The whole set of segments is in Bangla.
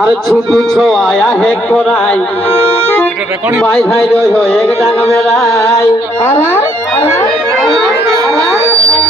আর ছুটু ছোয়া হে করাই। ভাই ভাই রয়ে ডাঙা মেলায়।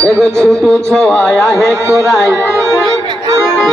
এগো ছুটু ছোয়া হে কোরাই।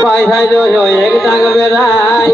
ভাই ভাই, রই এক ডাঙ্গা বেড়াই।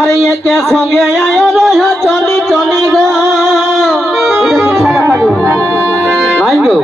আরে একে সঙ্গে আয় রহ চলি চলি গো। নাই গো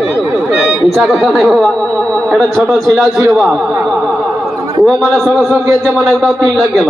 ইচ্ছা কথা নাই বাবা। একটা ছোট ছিলা, ছিল বাপ। ও মানে সঙ্গে সঙ্গে যে মানে ওটাও তিন লাখ গেল।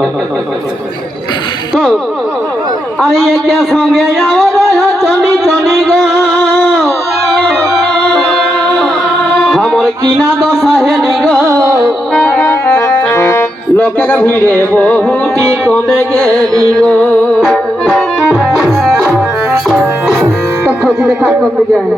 তো আরে একে সঙ্গে চলি চলি গো। আমার কিনা দশা হেলি গো। লোকের ভিড়ে বহুটি কমে গেলি গো। খোঁজি দেখা করতে যায়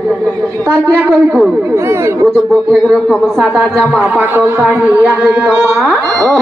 তার কি কই কই ও যে বকে রকম সাদা জামা পাকল দাড়ি আহে ও।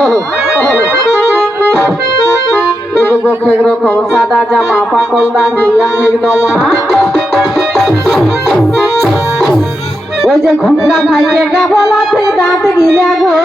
ওই যে ঘুমকা খাইকে গাবলাতে দাঁত গিলা গো।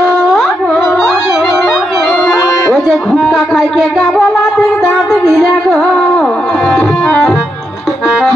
ওই যে ঘুমকা খাইকে গাবলাতে দাঁত গিলা গো।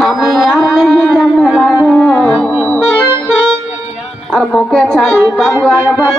আমি আর আর মুখে ছাড়ি বাবু আর বাপ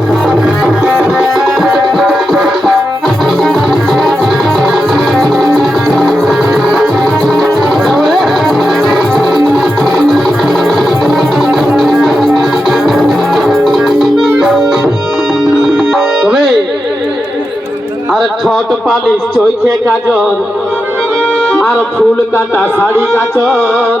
কাচর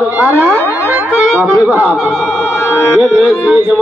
বাপরে বাপ যে ড্রেস দিয়েছে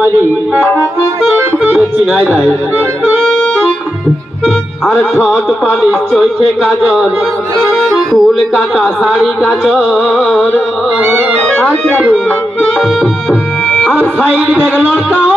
চিনাই দেয় আর ঠট পালিশ চৈখে কাজল ফুল কাটা শাড়ি কাচর আর সাইড দেখ লড়কাও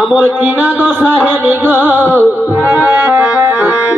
আমার কিনা দশা হেলি গো?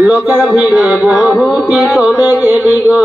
লোকের ভিড়ে বহুটি কমে গেলি গো?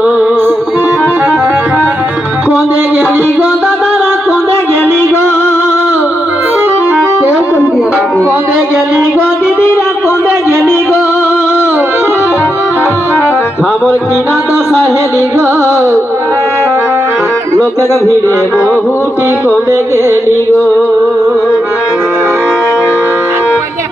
কমে গেলি গো দাদারা কমে গেলি গো? কমে গেলি গো দিদিরা কমে গেলি গো? আমার কিনা দশা হেলি গো? লোকের ভিড়ে বহুটি কমে গেলি গো?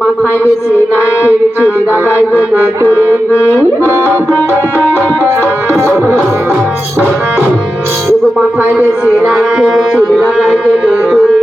মাথায় বেশি নাই, ফের চুরি লাগাইবে না তোরে এগো মাথায় বেশি নাই, ফের চুরি লাগাইবে না তোরে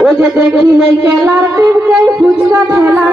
ও যে দেখি নেই খেলার টিমকে ফুচকা খেলা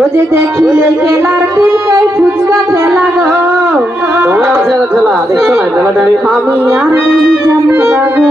ও যে দেখি নেই খেলার টিমকে ফুচকা খেলা গো। আমি আর জানলা গো।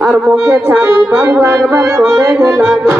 আর। মুখে ছাড়ি বাবু একবার কমে গেলা গো।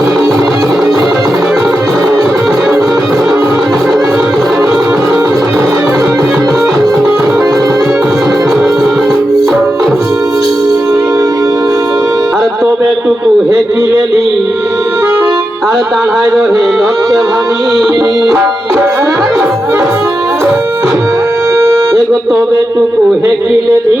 এগো তবে টুকু হে গিলেলি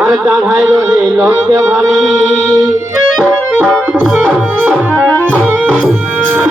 আর দাঁড়ায় রহে লক্ষ্যে ভানি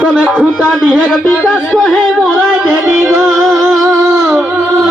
তবে খুঁটা দিয়ে বিকাশ কহে মোরাই দেলি গো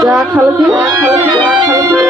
যা খালকে যা খালকে যা খালকে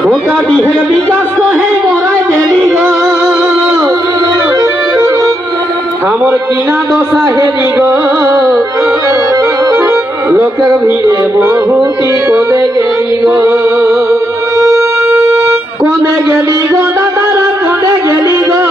খুঁটা দিয়ে বিকাশ কহে আমার কিনা দশা হেরি গো। লোকের ভিড়ে বহুতি কোনে গেলি গো। কোনে গেলি গো দাদারা, কোনে গেলি গো।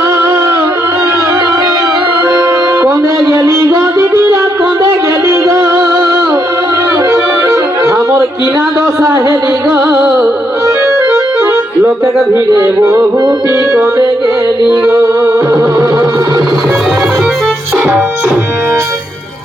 কোনে গেলি গো দিদিরা, কোনে গেলি গো। আমার কিনা দশা হেরি গো। লোকের ভিড়ে বহুতি কোনে গেলি গো।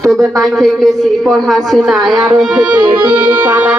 তবে নাই খেয়ে গেছি পড়াশোনা আর থেকে দিন কানা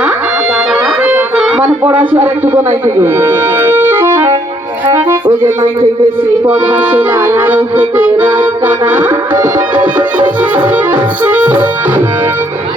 মানে পড়াশোনা একটু নাই থেকে ওই যে নাই খেয়ে গেছি পড়াশোনা আর থেকে রাত কানা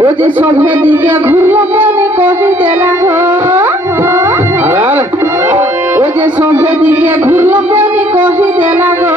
ও যে সভে দিকে ঘুরলো মনে কহি দেলা আর? ও যে সভে দিকে ঘুরলো মনে কহি দেলা গো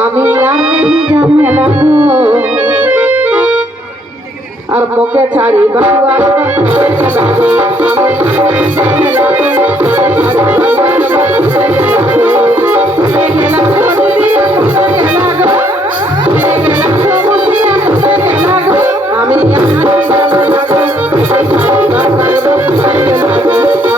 আমি আর নেহি ঝামেলা আর মোকে ছাড়ি বাবু আর